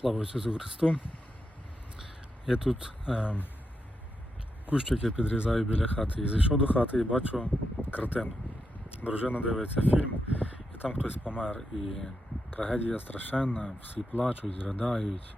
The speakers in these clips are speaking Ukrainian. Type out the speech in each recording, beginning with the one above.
Слава Ісусу Христу. Я тут е, кущики підрізаю біля хати і зайшов до хати і бачу картину. Дружина дивиться фільм, і там хтось помер. І трагедія страшенна, всі плачуть, зрадають.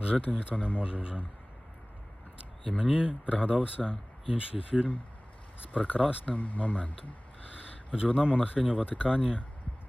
Жити ніхто не може вже. І мені пригадався інший фільм з прекрасним моментом. Отже, одна монахиня в Ватикані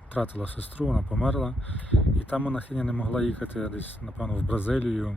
втратила сестру, вона померла. І там монахиня не могла їхати десь, напевно, в Бразилію.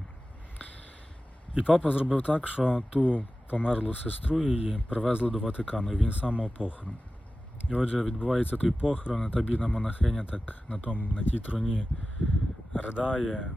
І папа зробив так, що ту померлу сестру її привезли до Ватикану, і він сам мав похорон. І отже, відбувається той похорон, і та бідна монахиня так на, тому, на тій троні ридає,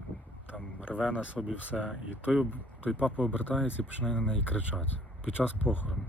там рве на собі все. І той, той папа обертається і починає на неї кричати під час похорону.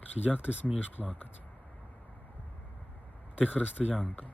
Каже, як ти смієш плакати? Ти християнка,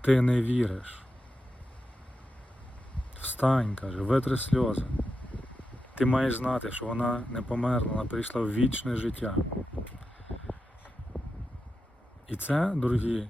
ти не віриш. Встань, каже, витри сльози. Ти маєш знати, що вона не померла, вона прийшла в вічне життя. І це, дорогі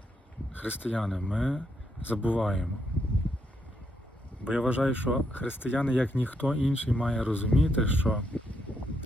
християни, ми забуваємо. Бо я вважаю, що християни, як ніхто інший, має розуміти, що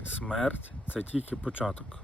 смерть це тільки початок.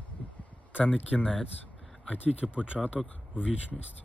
Це не кінець, а тільки початок у вічності.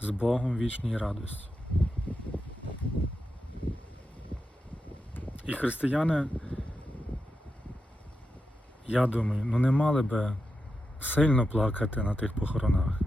З Богом вічній радості. І християни, я думаю, ну не мали би сильно плакати на тих похоронах,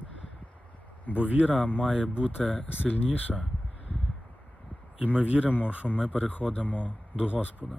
бо віра має бути сильніша, і ми віримо, що ми переходимо до Господа.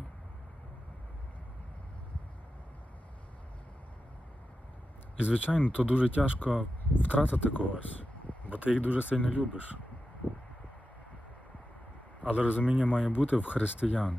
І, звичайно, то дуже тяжко втратити когось, бо ти їх дуже сильно любиш. Але розуміння має бути в християн,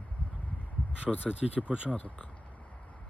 що це тільки початок,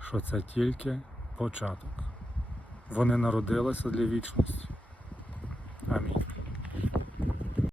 що це тільки початок. Вони народилися для вічності. Амінь.